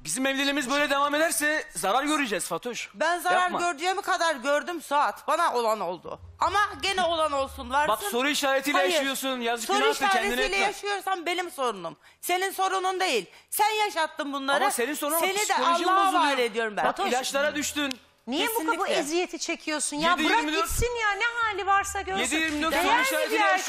Bizim evliliğimiz böyle devam ederse zarar göreceğiz Fatoş. Ben zarar Yapma. göreceğimi kadar gördüm Suat. Bana olan oldu. Ama gene olan olsun varsın. Bak soru işaretiyle Hayır. yaşıyorsun. Yazık Soru günahtır kendine işaretiyle etme. yaşıyorsan benim sorunum. Senin sorunun değil. Sen yaşattın bunları. Ama senin sorunun Seni de psikolojin Allah'a bozuluyor. havale ediyorum ben. Bak ilaçlara düştün. Niye bu kadar Kesinlikle. eziyeti çekiyorsun ya? 7-24 Bırak gitsin ya ne hali varsa görsün. 7-24 Değer soru mi işaretiyle bir erkek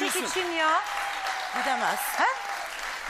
yaşıyorsun. için ya? Gidemez. He?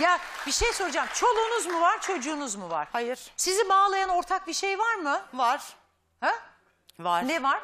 Ya bir şey soracağım. Çoluğunuz mu var çocuğunuz mu var? Hayır. Sizi bağlayan ortak bir şey var mı? Var. Ha? Var. Ne var?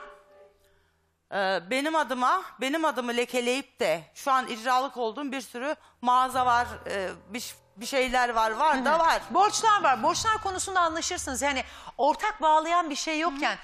Ee, benim adıma, benim adımı lekeleyip de şu an icralık olduğum bir sürü mağaza var, e, bir, bir şeyler var, var da var. Borçlar var. Borçlar konusunda anlaşırsınız. Yani ortak bağlayan bir şey yokken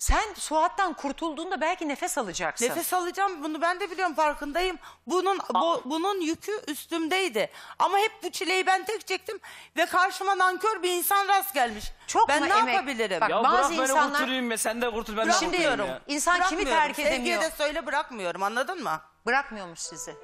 sen Suat'tan kurtulduğunda belki nefes alacaksın. Nefes alacağım bunu ben de biliyorum farkındayım. Bunun bu- bunun yükü üstümdeydi. Ama hep bu çileyi ben tek çektim ve karşıma nankör bir insan rast gelmiş. Çok ben mu ne emek? yapabilirim? Bak, Ya Bazı bırak beni insanlar- kurtulayım be. Sen de kurtul ben de Şimdi kurtulayım ya. insan kimi Bırakmıyorum. terk edemiyor? Sevgiye de söyle bırakmıyorum anladın mı? Bırakmıyormuş sizi.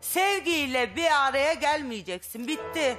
Sevgiyle bir araya gelmeyeceksin. Bitti.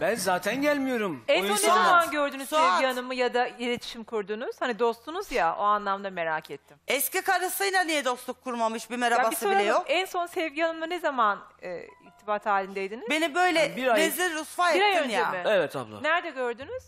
Ben zaten gelmiyorum. En son ne insanlar- zaman gördünüz Suat. Sevgi Hanım'ı ya da iletişim kurdunuz? Hani dostunuz ya o anlamda merak ettim. Eski karısıyla niye dostluk kurmamış bir Ya bir merhabası bile soralım, yok. En son Sevgi Hanım'la ne zaman e, irtibat halindeydiniz? Beni böyle bir ay- rezil rusva Bir ay ettin önce ya. mi? Evet abla. Nerede gördünüz?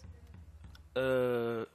Ee,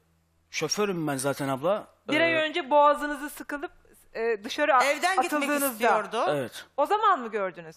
şoförüm ben zaten abla. Bir Ee, ay önce boğazınızı sıkılıp e, dışarı a- Evden gitmek atıldığınızda. istiyordu. Evet. O zaman mı gördünüz?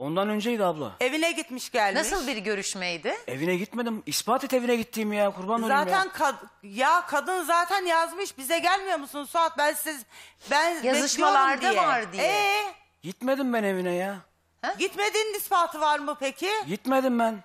Ondan önceydi abla. Evine gitmiş gelmiş. Nasıl bir görüşmeydi? Evine gitmedim. İspat et evine gittiğimi ya. Kurban olayım Zaten ya. kad- ya kadın zaten yazmış bize gelmiyor musun Suat ben siz ben Yazışmalarda bekliyorum var diye. Ee, Gitmedim ben evine ya. gitmediğin ispatı var mı peki? Gitmedim ben.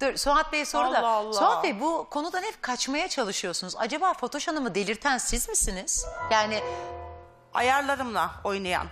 Dur Suat Bey soru da. Allah Allah. Suat Bey bu konudan hep kaçmaya çalışıyorsunuz. Acaba Fatoş Hanım'ı delirten siz misiniz? Yani Ayarlarımla oynayan.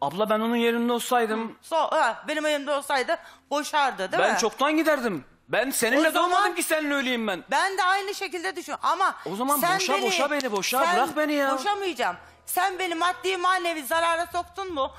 Abla ben onun yerinde olsaydım So, ha, benim elimde olsaydı boşardı değil ben mi? çoktan giderdim. Ben seninle O zaman- doğmadım ki seninle öleyim ben. Ben de aynı şekilde düşünüyorum ama O zaman sen boşa, boşa beni, boşa. sen- Bırak beni ya. Boşamayacağım. Sen beni maddi manevi zarara soktun mu?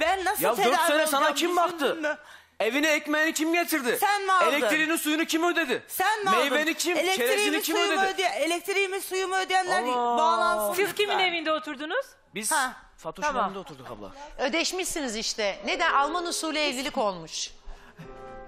Ben nasıl Ya tedavi dört sene sana olacağım kim düşündün baktı? mü? Evine ekmeğini kim getirdi? Sen mi aldın? Elektriğini suyunu kim ödedi? Sen mi aldın? Meyveni kim? Çerezini Elektriğimi kim suyumu ödedi? öde elektriğimi suyumu ödeyenler Allah. bağlansın Siz lütfen. kimin evinde oturdunuz? Biz Ha, Fatoş'un tamam. evinde oturduk abla. ödeşmişsiniz işte. Neden? Alman usulü evlilik olmuş.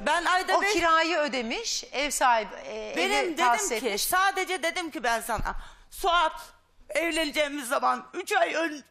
Ben ayda O beş... kirayı ödemiş, ev sahibi e, evi Benim tahsis dedim ki etmiş. sadece dedim ki ben sana Suat evleneceğimiz zaman üç ay ön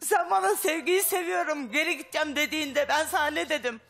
sen bana sevgiyi seviyorum geri gideceğim dediğinde ben sana ne dedim?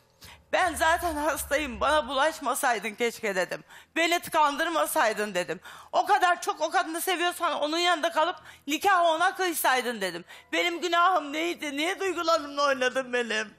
Ben zaten hastayım bana bulaşmasaydın keşke dedim. Beni tıkandırmasaydın dedim. O kadar çok o kadını seviyorsan onun yanında kalıp nikah ona kıysaydın dedim. Benim günahım neydi? Niye duygularımla oynadın benim?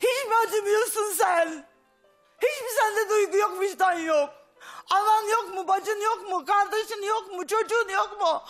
Hiç mi acımıyorsun sen? Hiç mi sende duygu yok, vicdan yok? Anan yok mu, bacın yok mu, kardeşin yok mu, çocuğun yok mu?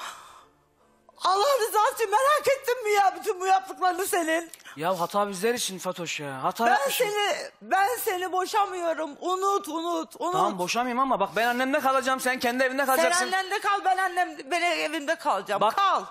Allah rızası merak ettin mi ya bütün bu yaptıklarını senin? Ya hata bizler için Fatoş ya. Hata Ben yapmışım. seni, ben seni boşamıyorum. Unut, unut, unut. Tamam boşamayayım ama bak ben annemde kalacağım sen kendi evinde Sen kalacaksın. annende kal, ben annem, ben evimde kalacağım. Bak Kal.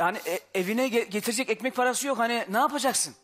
yani e- evine ge- getirecek ekmek parası yok hani ne yapacaksın?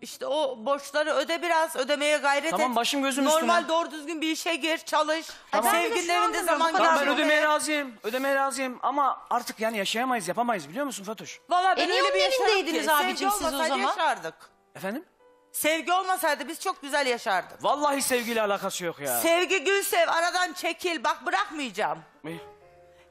İşte o borçları öde biraz, ödemeye gayret et. Tamam, başım gözüm Normal üstüne. doğru düzgün bir işe gir, çalış. Tamam. Ben de Sevgilinin şu evinde zaman kadar Tamam ben ödemeye razıyım. Ödemeye razıyım ama artık yani yaşayamayız yapamayız biliyor musun Fatoş? Valla ben E niye öyle bir onun yaşarım elindeydiniz abicim Sevgi siz o olmasaydı zaman? yaşardık. Efendim? Sevgi olmasaydı biz çok güzel yaşardık. Vallahi sevgiyle alakası yok ya. Sevgi Gülsev aradan çekil bak bırakmayacağım. İyi.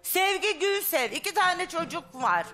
Sevgi Gülsev iki tane çocuk var.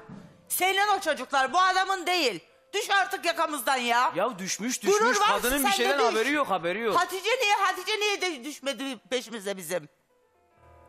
Senin o çocuklar bu adamın değil. Düş artık yakamızdan ya. Ya düşmüş Gurur düşmüş varsa kadının bir sen de şeyden düş. haberi yok haberi yok. Hatice niye Hatice niye de düşmedi peşimize bizim?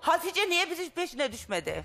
Hatice niye bizim peşine düşmedi?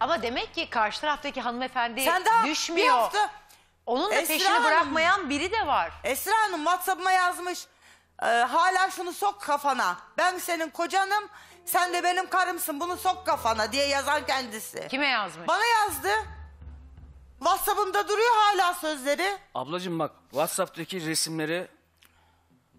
Ama demek ki karşı taraftaki hanımefendi Sen daha bir düşmüyor. hafta Onun da Esra peşini Hanım. bırakmayan biri de var. Esra Hanım WhatsApp'ıma yazmış. Ee, hala şunu sok kafana. Ben senin kocanım, sen de benim karımsın. Bunu sok kafana diye yazan kendisi. Kime yazmış? Bana yazdı. WhatsApp'ımda duruyor hala sözleri. Ablacığım bak WhatsApp'taki resimleri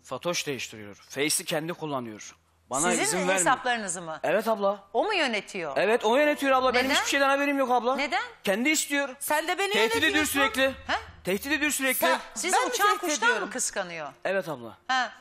Fatoş değiştiriyor. Face'i kendi kullanıyor. Bana izin Sizin vermiyor. hesaplarınızı mı? Evet abla. O mu yönetiyor? Evet o yönetiyor abla. Benim Neden? hiçbir şeyden haberim yok abla. Neden? Kendi istiyor. Sen de beni Tehdit ediyor yönetiyorsun. sürekli. He? Tehdit ediyor sürekli. Sen- Siz Ben mi uçan tehdit kuştan mı kıskanıyor? Evet abla. Ha.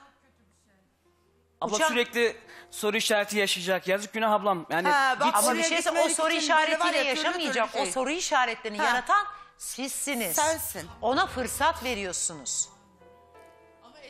Abla Uçan- sürekli soru işareti yaşayacak. Yazık günah ablam. Yani Ha, bak-. Ama bir Oraya şeyse o soru için var işaretiyle ya, türlü türlü yaşamayacak. O şey. soru işaretlerini Ha. yaratan sizsiniz. Sensin. Ona fırsat veriyorsunuz.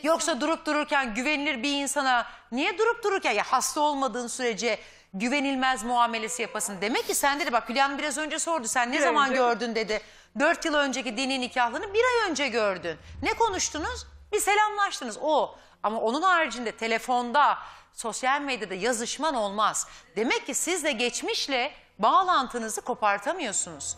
Yoksa durup dururken güvenilir bir insana niye durup dururken ya hasta olmadığın sürece güvenilmez muamelesi yapasın. Demek ki sen dedi bak Hülya Hanım biraz önce sordu sen ne zaman önce- gördün dedi. Dört yıl önceki dini nikahlını bir ay önce gördün. Ne konuştunuz? Bir selamlaştınız o. Ama onun haricinde telefonda, sosyal medyada yazışman olmaz. Demek ki siz de geçmişle bağlantınızı kopartamıyorsunuz.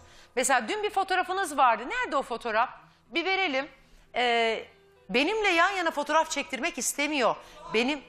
Mesela dün bir fotoğrafınız vardı. Nerede o fotoğraf? Bir verelim. Ee, benimle yan yana fotoğraf çektirmek istemiyor. Benim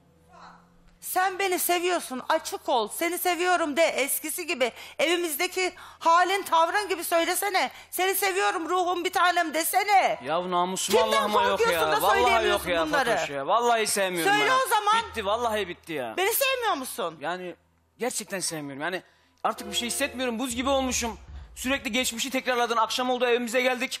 Sen beni seviyorsun açık ol. Seni seviyorum de eskisi gibi. Evimizdeki halin tavrın gibi söylesene. Seni seviyorum ruhum bir tanem desene. Ya namusum Kimden Allah'ıma yok korkuyorsun ya. da Vallahi yok söyleyemiyorsun ya bunları? Fatoş ya. Vallahi sevmiyorum Söyle ya. o zaman. Bitti vallahi bitti ya. Beni sevmiyor musun? Yani gerçekten sevmiyorum. Yani artık bir şey hissetmiyorum. Buz gibi olmuşum. Sürekli geçmişi tekrarladın. Akşam oldu evimize geldik.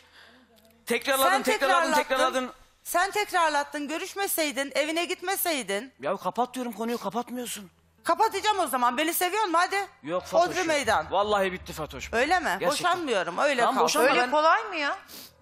Tekrarladın, Sen tekrarladın, tekrarlattın. tekrarladın. Sen tekrarlattın. Görüşmeseydin, evine gitmeseydin. Ya kapat diyorum konuyu kapatmıyorsun. Kapatacağım o zaman. Beni seviyorsun mu? Hadi. Yok Fatoş. Odri meydan. Vallahi bitti Fatoş. Öyle mi? Gerçekten. Boşanmıyorum. Öyle Tamam, kal. boşanma. öyle ben- kolay mı ya?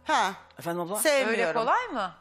Ha. Efendim abla? Sevmiyorum. Öyle kolay mı?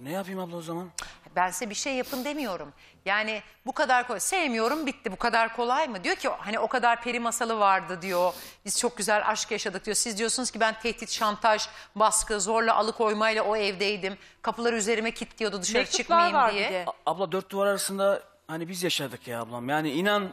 ne yapayım abla o zaman? Ben size bir şey yapın demiyorum. Yani bu kadar kolay. Sevmiyorum bitti bu kadar kolay mı? Diyor ki hani o kadar peri masalı vardı diyor. Biz çok güzel aşk yaşadık diyor. Siz diyorsunuz ki ben tehdit, şantaj, baskı, zorla alıkoymayla o evdeydim. Kapıları üzerime kilitliyordu dışarı Mektuplar çıkmayayım var diye. A- abla dört duvar arasında hani biz yaşadık ya ablam. Yani inan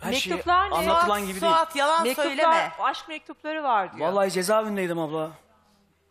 her şey Mektuplar ne? anlatılan Suat, gibi değil. Suat yalan Mektuplar, söyleme. aşk mektupları var diyor. Vallahi cezaevindeydim abla.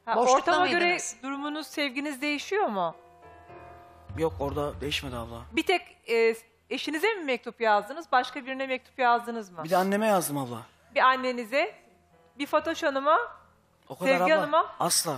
Ha, Boşlukta ortama göre mıydınız? durumunuz, sevginiz değişiyor mu? Yok orada değişmedi abla. Bir tek e, eşinize mi mektup yazdınız, başka birine mektup yazdınız mı? Bir de anneme yazdım abla. Bir annenize, bir Fatoş Hanım'a, O kadar Sevgi abla. Hanım'a? Asla.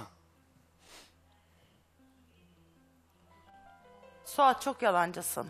Suat çok yalancısın.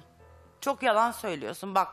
Çok yalan söylüyorsun. Bak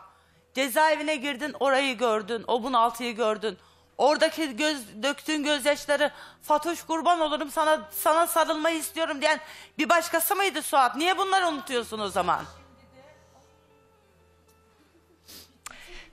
cezaevine girdin orayı gördün. O bunaltıyı gördün. Oradaki göz, döktüğün gözyaşları Fatoş kurban olurum sana sana sarılmayı istiyorum diyen bir başkası mıydı Suat? Niye bunları unutuyorsun o zaman?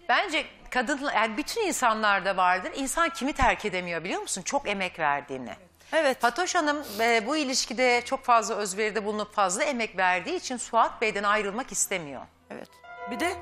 Bence kadın yani bütün insanlarda vardır. İnsan kimi terk edemiyor biliyor musun? Çok emek verdiğini. Evet. Fatoş Hanım e, bu ilişkide çok fazla özveride bulunup fazla emek verdiği için Suat Bey'den ayrılmak istemiyor. Evet. Bir de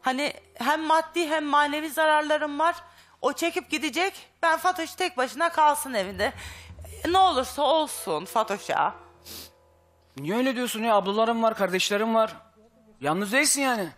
hani hem maddi hem manevi zararlarım var. O çekip gidecek. Ben Fatoş tek başına kalsın evinde. E, Ne olursa olsun Fatoş'a. Niye öyle diyorsun ya? Ablalarım var, kardeşlerim var. Yalnız değilsin yani.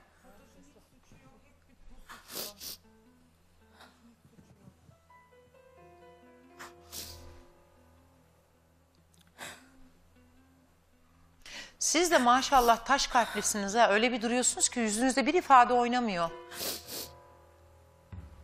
Siz de maşallah taş kalplisiniz ha. Öyle bir duruyorsunuz ki yüzünüzde bir ifade oynamıyor.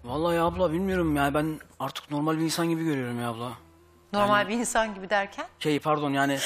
Vallahi abla bilmiyorum ya ben artık normal bir insan gibi görüyorum ya abla. Normal bir insan gibi derken. Şey pardon yani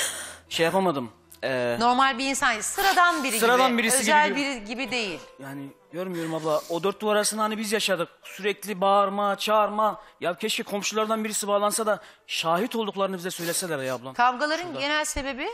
şey yapamadım. Ee, Normal bir insan, sıradan biri Sıradan gibi. birisi özel gibi. biri gibi değil. yani görmüyorum abla. O dört duvar arasında hani biz yaşadık. Sürekli bağırma, çağırma. Ya keşke komşulardan birisi bağlansa da şahit olduklarını bize söyleseler ya ablam. Kavgaların genel sebebi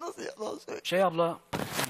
Nasıl yalan söylüyor? Şey abla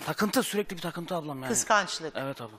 takıntı sürekli bir takıntı ablam yani. kıskançlık. Evet abla.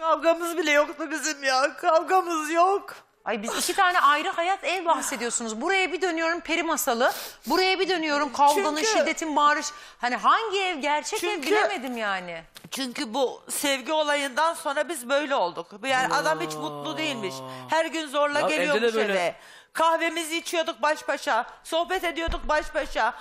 Kavgamız bile yoktu bizim ya. Kavgamız yok. Ay biz iki tane ayrı hayat ev bahsediyorsunuz. Buraya bir dönüyorum peri masalı. Buraya bir dönüyorum kavganın, Çünkü- şiddetin, bağırış. Hani hangi ev gerçek ev Çünkü- bilemedim yani. Çünkü bu sevgi olayından sonra biz böyle olduk. Yani adam hiç mutlu değilmiş. Her gün zorla Ya evde de geliyormuş böyle. eve. Kahvemizi içiyorduk baş başa. Sohbet ediyorduk baş başa.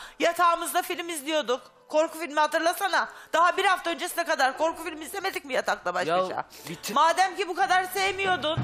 Yatağımızda film izliyorduk. Korku filmi hatırlasana. Daha bir hafta öncesine kadar korku filmi izlemedik mi yatakta baş Ya başa? bitir- Madem ki bu kadar sevmiyordun.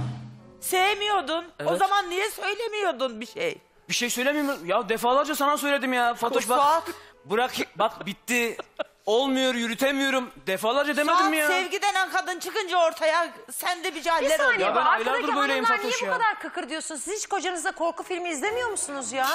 Sevmiyordun. O Evet. zaman niye söylemiyordun bir şey? Bir şey söylemiyorum. Ya defalarca sana söyledim ya. Fatoş bak. Suat. Bırak bak bitti. Olmuyor yürütemiyorum. Defalarca demedim Suat mi ya? sevgi denen kadın çıkınca ortaya sende bir Bir caller saniye Ya ben arkadaki aylardır böyleyim hanımlar niye Fatoş bu ya. kadar kıkır diyorsunuz? Siz hiç kocanızla korku filmi izlemiyor musunuz ya?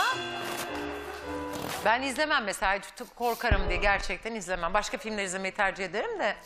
Ben izlemem mesela çok korkarım diye gerçekten izlemem. Başka filmler izlemeyi tercih ederim de.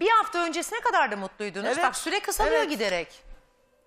Bir hafta öncesine kadar da mutluydunuz. Evet. Bak süre kısalıyor Evet. giderek.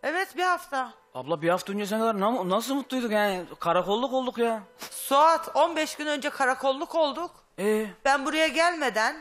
Evet bir hafta. Abla bir hafta öncesine kadar na- nasıl mutluyduk yani? Karakolluk olduk ya. Suat 15 gün önce karakolluk olduk. Ee, Ben buraya gelmeden,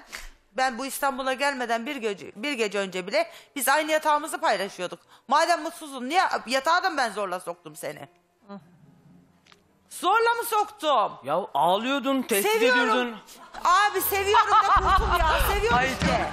ben bu İstanbul'a gelmeden bir gece, bir gece önce bile biz aynı yatağımızı paylaşıyorduk. Madem mutsuzum niye yatağa da mı ben zorla soktum seni? Zorla mı soktum? ya ağlıyordun, tehdit Seviyorum. ediyordun. Abi seviyorum da kurtul ya. Seviyorum işte.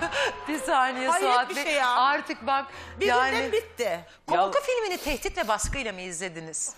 Bir saniye Hayret Suat bir Bey. şey ya. Artık bak Bir yani günden bitti. korku filmini tehdit ve baskıyla mı izlediniz?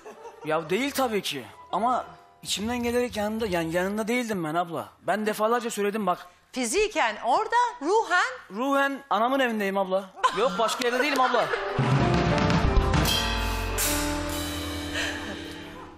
Ya değil tabii ki. Ama içimden gelerek yanında, yani yanında değildim ben abla. Ben defalarca söyledim bak. Fiziken orada ruhen Ruhen anamın evindeyim abla. Yok başka yerde değilim abla.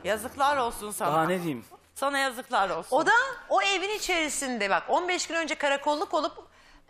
Yazıklar olsun sana. Daha ne diyeyim? Sana yazıklar olsun. o da o evin içerisinde bak 15 gün önce karakolluk olup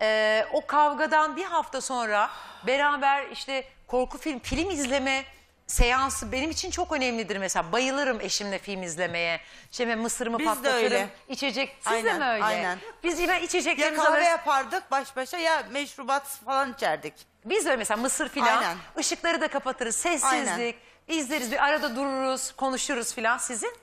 e, o kavgadan bir hafta sonra beraber işte korku film film izleme seansı benim için çok önemlidir mesela. Bayılırım eşimle film izlemeye. İşte ben mısırımı Biz de patlatırım. öyle. İçecek. Siz de Aynen, mi öyle? aynen. Biz yine ya içeceklerimizi kahve alırız. yapardık baş başa ya meşrubat falan içerdik. Biz de öyle mesela mısır filan. Aynen. Işıkları da kapatırız. Sessizlik. Aynen. İzleriz bir arada dururuz. Konuşuruz filan. Sizin?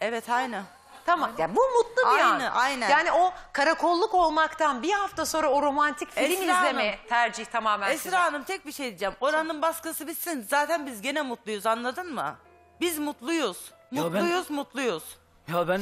Evet aynı. Tamam. Ya bu mutlu bir Aynı, an. aynen. Yani o karakolluk olmaktan bir hafta sonra o romantik film Esra izleme Hanım. tercih tamamen sizin. Esra Hanım tek bir şey diyeceğim. Oranın baskısı bitsin. Zaten biz gene mutluyuz anladın mı? Biz mutluyuz. Ya ben- Mutluyuz mutluyuz. Ya ben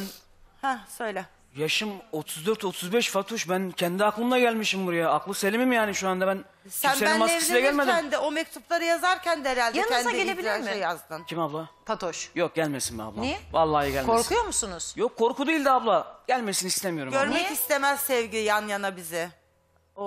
Heh söyle. Yaşım 34-35 Fatuş. Ben kendi aklımla gelmişim buraya. Aklı selimim yani şu anda ben Sen kimsenin benimle maskesiyle gelmedim. evlenirken de o mektupları yazarken de herhalde Yanınıza kendi gelebilir mi? yazdın. Kim abla? Fatoş. Yok gelmesin be abla. Niye? Vallahi gelmesin. Korkuyor musunuz? Yok korku değil de abla. Gelmesin istemiyorum abla. Görmek Niye? istemez sevgi yan yana bizi.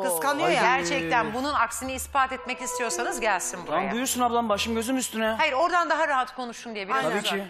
Kıskanıyor ya. Gerçekten bunun aksini ispat etmek istiyorsanız gelsin buraya. Tamam buyursun ablam başım gözüm üstüne. Hayır oradan daha rahat konuşun diye biraz Tabii ki.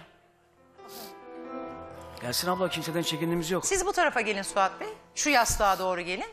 Gelsin abla kimseden çekindiğimiz yok. Siz bu tarafa gelin Suat Bey. Şu yastığa doğru gelin.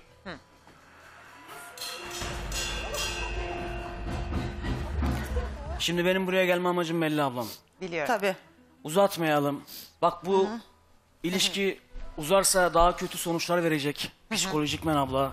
Şimdi benim buraya gelme amacım belli ablam. Biliyorum. Tabii. Uzatmayalım. Bak bu ilişki uzarsa daha kötü sonuçlar verecek. Psikolojikmen abla.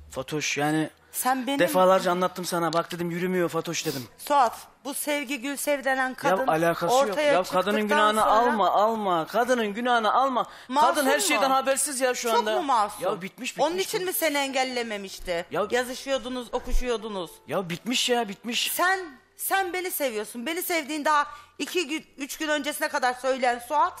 Fatoş yani Sen benim defalarca anlattım sana. Bak dedim yürümüyor Fatoş dedim. Suat bu sevgi Gülsev denen kadın ya alakası yok. ortaya Ya kadının günahını sonra alma alma. Kadının günahını alma. Masum Kadın her mu? şeyden habersiz ya şu Çok anda. mu masum? Ya bitmiş bitmiş. Onun için mi seni engellememişti? Ya- Yazışıyordunuz, okuşuyordunuz. Ya bitmiş ya bitmiş. Sen sen beni seviyorsun. Beni sevdiğin daha iki gün, üç gün öncesine kadar söyleyen Suat.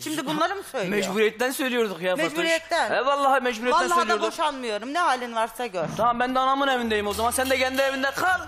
Şimdi bunları mı söylüyor? Mecburiyetten söylüyorduk ya Fatoş. Mecburiyetten. He vallahi mecburiyetten Vallahi da söylüyorduk. boşanmıyorum. Ne halin varsa gör. Tamam ben de anamın evindeyim o zaman. Sen de kendi evinde kal.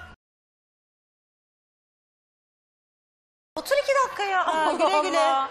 Otur iki dakika ya. Allah güle güle. Allah.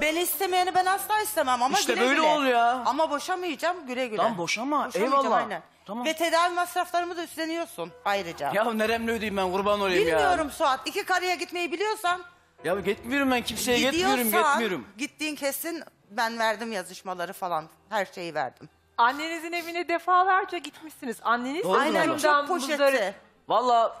Beni istemeyeni ben asla istemem ama İşte güle böyle güle. ol ya. Ama boşamayacağım güle güle. Tamam, boşama. Boşamayacağım, Eyvallah. Aynen. Tamam. Ve tedavi masraflarımı da üstleniyorsun ayrıca. Ya neremle ödeyeyim ben kurban olayım ya. Bilmiyorum Suat. İki karıya gitmeyi biliyorsan Ya gitmiyorum ben kimseye gitmiyorum gidiyorsan gitmiyorum. gittiğin kesin ben verdim yazışmaları falan. Her şeyi verdim. Annenizin evine defalarca gitmişsiniz. Anneniz Doğru Aynen çok poşetti. Valla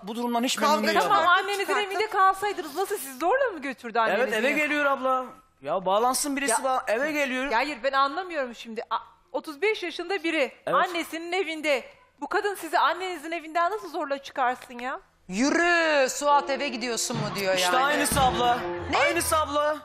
bu durumdan hiç memnun Kavga- değilim. Tamam annenizin Çıkarttık. evinde kalsaydınız nasıl siz zorla mı götürdü annenizi? Evet eve geliyor abla. Ya bağlansın birisi Ya- ba- eve geliyor. Ya hayır ben anlamıyorum şimdi. A- 35 yaşında biri Evet. annesinin evinde. Bu kadın sizi annenizin evinden nasıl zorla çıkarsın ya? Yürü Suat eve gidiyorsun mu diyor İşte yani. aynısı abla. Aynısı abla.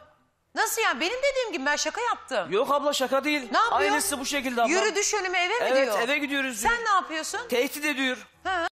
Nasıl yani benim dediğim gibi ben şaka yaptım. Yok abla şaka değil. Ne yapıyor? Aynısı bu şekilde abla. Yürü düş önüme eve mi Evet diyor? eve gidiyoruz diyor. Sen ne yapıyorsun? Tehdit ediyor. Ha.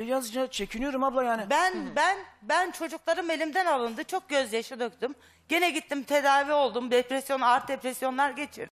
Biraz ya çekiniyorum abla yani. Ben ben ben çocuklarım elimden alındı. Çok gözyaşı döktüm. Gene gittim tedavi oldum. Depresyon, ağır depresyonlar geçirdim.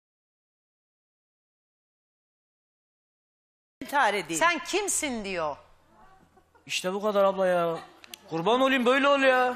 İntihar edeyim. Sen kimsin diyor. İşte bu kadar abla ya. Kurban olayım böyle ol ya.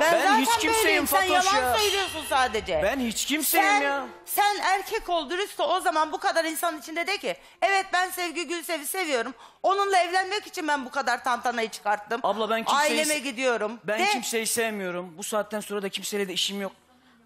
ben, ben zaten hiç kimseyim böyleyim. Sen Fatoş yalan ya. söylüyorsun sadece. Ben hiç kimseyim sen, ya. sen erkek ol, dürüst ol. O zaman bu kadar insan içinde de ki evet ben Sevgi Gülsev'i seviyorum. Onunla evlenmek için ben bu kadar tantanayı çıkarttım. Abla ben kimseyi- Aileme gidiyorum. Ben De- kimseyi sevmiyorum. Bu saatten sonra da kimseyle de işim yok.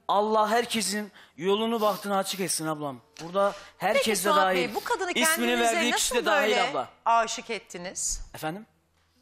Allah herkesin yolunu bahtını açık etsin ablam. Burada herkes de Suat dahil. Bey bu kadını İsmini kendinize kişi nasıl de dahil böyle abla. aşık ettiniz? Efendim?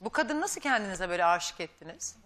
Bu kadını nasıl kendinize böyle aşık ettiniz?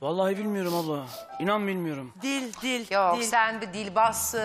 Vallahi bilmiyorum abla. İnan bilmiyorum. Dil, dil, Yok dil. sen bir dilbazsın.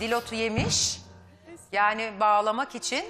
Dilotu yemiş. Yani bağlamak için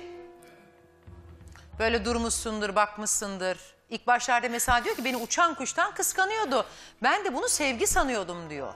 böyle durmuşsundur, bakmışsındır. İlk başlarda mesela diyor ki beni uçan kuştan kıskanıyordu. Ben de bunu sevgi sanıyordum diyor.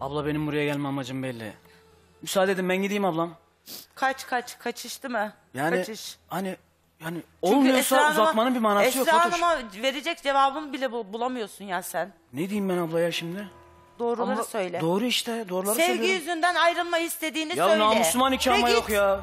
Abla benim buraya gelme amacım belli. Müsaade edin ben gideyim ablam. Kaç kaç kaçış değil mi? Yani Kaçış. hani yani olmuyorsa Esra Hanım'a- uzatmanın bir manası yok Esra Fatoş. Hanım'a verecek cevabını bile bul- bulamıyorsun ya sen. Ne diyeyim ben ablaya şimdi? Doğruları Ama söyle. Doğru işte doğruları Sevgi söylüyorum. yüzünden ayrılma istediğini Ya söyle. namusuma nikahıma Ve yok git. ya.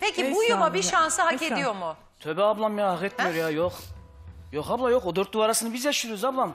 Peki bu Hanım bir şansı hak Esra. ediyor mu? Tövbe ablam ya hak etmiyor ya yok. Yok abla yok o dört duvar arasını biz yaşıyoruz ablam.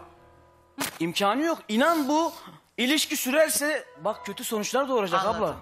İmkanı yok. İnan bu ilişki sürerse bak kötü sonuçlar doğuracak abla.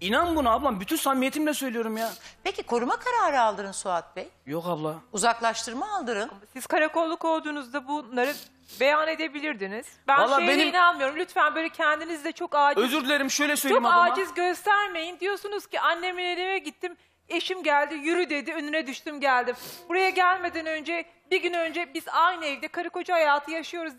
İnan buna ablam bütün samimiyetimle söylüyorum ya. Peki koruma kararı aldırın Suat Bey. Yok abla. Uzaklaştırma aldırın. Siz karakolluk olduğunuzda bunları beyan edebilirdiniz. Ben Vallahi şeye benim- inanmıyorum. Lütfen böyle kendiniz de çok aciz, Özür dilerim şöyle çok söyleyeyim ablama. aciz göstermeyin. Diyorsunuz ki annemin eve gittim. Eşim geldi yürü dedi önüne düştüm geldim. Buraya gelmeden önce bir gün önce biz aynı evde karı koca hayatı yaşıyoruz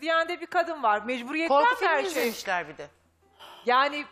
diyen de bir kadın var. Mecburiyetten Korku mi her filmi şey? izlemişler bir de. Yani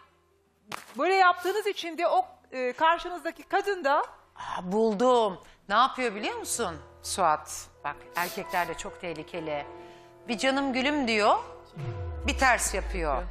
böyle yaptığınız için de o e, karşınızdaki kadın da Aa, buldum. Ne yapıyor biliyor musun Suat? Bak erkekler de çok tehlikeli. Bir canım gülüm diyor. Bir ters yapıyor.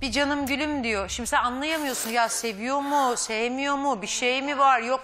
Bir canım gülüm diyor. Şimdi sen anlayamıyorsun ya seviyor mu, sevmiyor mu, bir şey mi var, yok?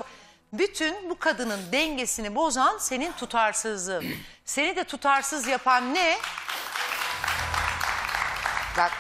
Bütün bu kadının dengesini bozan senin tutarsızlığın. Seni de tutarsız yapan ne? Bak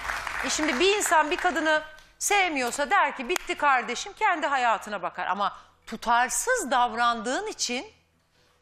e şimdi bir insan bir kadını sevmiyorsa der ki bitti kardeşim kendi hayatına bakar. Ama tutarsız davrandığın için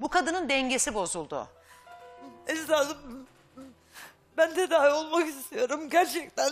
bu kadının dengesi bozuldu. Esra Hanım, ben tedavi olmak istiyorum gerçekten.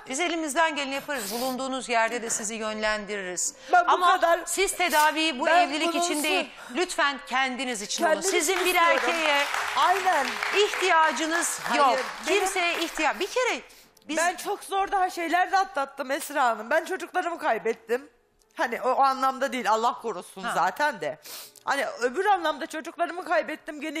Biz elimizden geleni yaparız. Bulunduğunuz yerde de sizi yönlendiririz. Ben bu Ama kadar- siz tedaviyi bu Ben evlilik bunun için değil. Lütfen kendiniz için olun. Sizin bir istiyorum. erkeğe Aynen. ihtiyacınız Hayır, yok. benim- Kimseye ihtiyaç. Bir kere biz Ben çok zor daha şeyler de atlattım Esra Hanım. Ben çocuklarımı kaybettim. Hani o, o anlamda değil Allah korusun Ha. zaten de. Hani öbür anlamda çocuklarımı kaybettim gene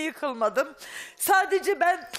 yıkılmadım. Sadece ben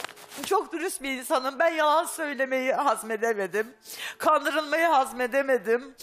çok dürüst bir insanım. Ben yalan söylemeyi hazmedemedim. Kandırılmayı hazmedemedim.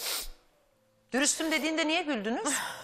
dürüstüm dediğinde niye güldünüz?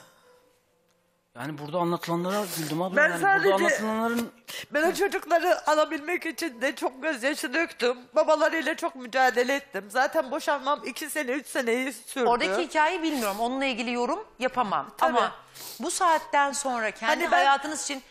Yani burada anlatılanlara güldüm abla. Ben yani sadece- Burada anlatılanların Ben o çocukları alabilmek için de çok gözyaşı döktüm. Babalarıyla çok mücadele ettim. Zaten boşanmam iki sene, üç seneyi sürdü. Oradaki hikayeyi bilmiyorum. Onunla ilgili yorum yapamam. Tabii. Ama bu saatten sonra kendi Hani ben- hayatınız için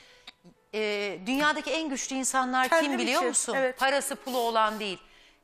e, dünyadaki en güçlü insanlar kim Kendim biliyor için, musun? evet. Parası pulu olan değil.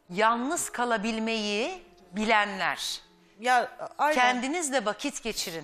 Yalnız kalabilmeyi bilenler. Ya aynen. Kendinizle vakit geçirin.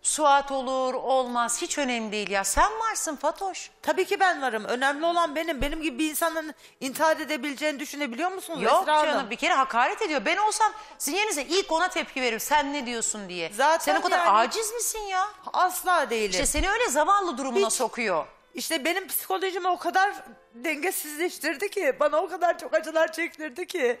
Suat olur, olmaz hiç önemli değil ya. Sen varsın Fatoş. Tabii ki ben varım. Önemli olan benim. Benim gibi bir insanın intihar edebileceğini düşünebiliyor musunuz Yok Esra Hanım? canım bir kere hakaret ediyor. Ben olsam sizin yerinize ilk ona tepki veririm. Sen ne diyorsun diye. Zaten Sen o kadar yani- aciz misin ya? Asla değilim. İşte İşte, seni öyle zavallı durumuna sokuyor. benim psikolojimi o kadar dengesizleştirdi ki, bana o kadar çok acılar çektirdi ki.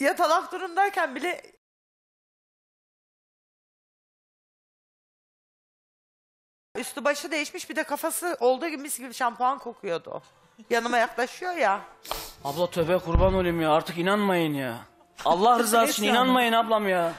Yatalak durumdayken bile Üstü başı değişmiş bir de kafası olduğu gibi mis gibi şampuan kokuyordu. Yanıma yaklaşıyor ya. abla tövbe kurban olayım ya artık inanmayın ya. Allah rızası için Esra Hanım. inanmayın ablam ya.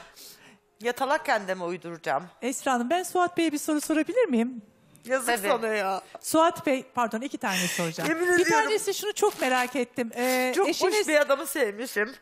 Yatalak kendime uyduracağım. Esra Hanım ben Suat Bey'e bir soru sorabilir miyim? Yazık Tabii. sana ya. Suat Bey pardon iki tane soracağım. Yemin bir ediyorum. tanesi şunu çok merak ettim. Ee, Çok eşiniz, hoş bir adamı sevmişim.